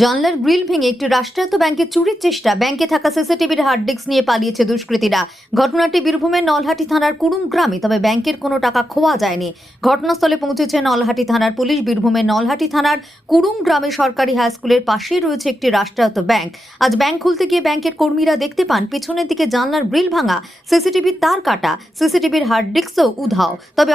জানলার গ্রিল ভেঙে একটি রাষ্ট্রায়ত্ত ব্যাংকে চুরির চেষ্টা। ব্যাংকে থাকা সিসিটিভির হার্ড ডিস্ক নিয়ে পালিয়েছে দুষ্কৃতীরা। ঘটনাটি বীরভূমের নলহাটি থানার কুড়ুম গ্রামে, তবে ব্যাংকের কোনো টাকা খোয়া যায়নি। ঘটনাস্থলে পৌঁছেছে নলহাটি থানার পুলিশ। বীরভূমের নলহাটি থানার কুড়ুম গ্রামে সরকারি হাই স্কুলের পাশেই রয়েছে একটি রাষ্ট্রায়ত্ত ব্যাংক। আজ ব্যাংক খুলতে গিয়ে ব্যাংকের কর্মীরা দেখতে পান, পিছনের দিকে জানলার গ্রিল ভাঙা সিসিটিভির তার কাটা, সিসিটিভির হার্ড ডিস্কও উধাও। তবে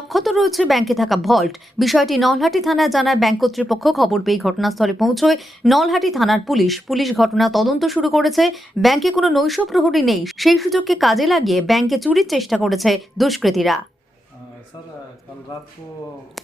অক্ষত রয়েছে ব্যাংকে থাকা ভল্ট। বিষয়টি নলহাটি থানায় জানায় ব্যাংক কর্তৃপক্ষ। খবর পেয়ে ঘটনাস্থলে পৌঁছয় নলহাটি থানার পুলিশ পুলিশ ঘটনা তদন্ত শুরু করেছে ব্যাংকে কোনো নৈশ প্রহরী নেই সেই সুযোগকে কাজে লাগিয়ে ব্যাংকে চুরির চেষ্টা করেছে দুষ্কৃতীরা अ, सर कल रात को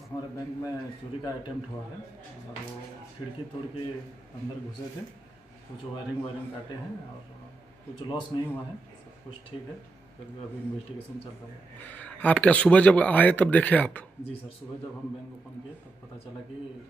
हमारे बैंक में चोरी का अटेम्प्ट हुआ है और वो खिड़की तोड़ के अंदर घुसे थे कुछ वायरिंग वायरिंग काटे हैं और कुछ लॉस नहीं हुआ है सब कुछ ठीक है फिर भी अभी इन्वेस्टिगेशन चल रहा है आप क्या सुबह जब आए तब देखे आप जी सर सुबह जब हम बैंक ओपन किए तब पता चला कि अ,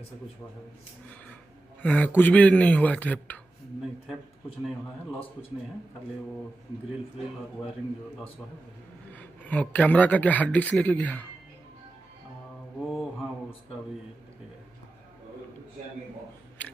ऐसा कुछ हुआ है? अ, कुछ भी नहीं हुआ थेफ्ट नहीं थेफ्ट कुछ नहीं हुआ है लॉस कुछ नहीं है खाली वो ग्रिल फ्रिल और वायरिंग जो लॉस हुआ है और कैमरा का क्या हार्ड डिस्क लेके गया? अ, वो हाँ वो उसका भी लेके गए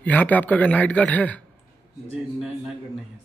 यहाँ पे आपका क्या नाइट गार्ड है? जी नाइट गार्ड नहीं है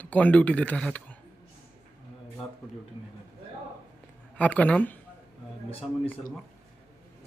तो कौन ड्यूटी देता है रात को? रात को ड्यूटी नहीं रहती। आपका नाम? अ, Nishamuni Sharma.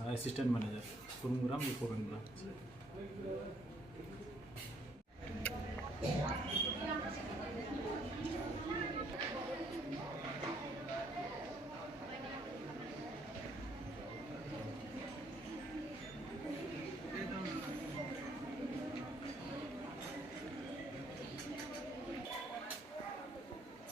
Assistant manager Kurumgram report branch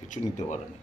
কিছু নিতে পারেনি।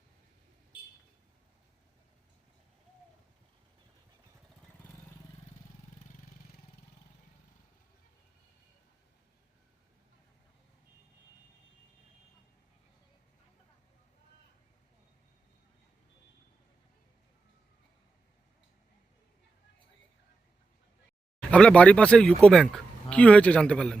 আপনার বাড়ির পাশে ইউকো ব্যাংক। কি হয়েছে জানতে পারলেন?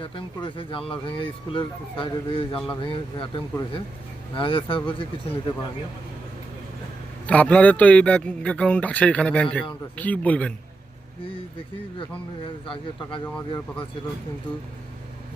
অ্যাটেম্প করেছে জানলা ভেঙে স্কুলের সাইডে দিয়ে জানলা ভেঙে অ্যাটেম্প করেছে। ম্যানেজার সাহেব বলছে কিছু নিতে পারেনি। তো আপনাদের তো এই ব্যাংক অ্যাকাউন্ট আছে এখানে ব্যাংকে। কি বলবেন? এই দেখি এখন আজকে টাকা জমা দেওয়ার কথা ছিল কিন্তু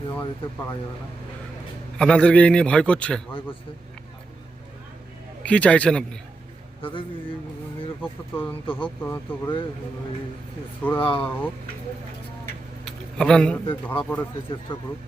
জমা দিতে পারা যাবে না। আপনাদেরকে এই নিয়ে ভয় করছে? ভয় করছে। কি চাইছেন আপনি? যাতে নিরপেক্ষ তদন্ত হোক তদন্ত করে সোড়া হোক। আপনার ধরা পড়ে সেই চেষ্টা করুক।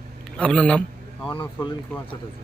আপনার নাম? আমার নাম সলিল কুমার চ্যাটার্জি।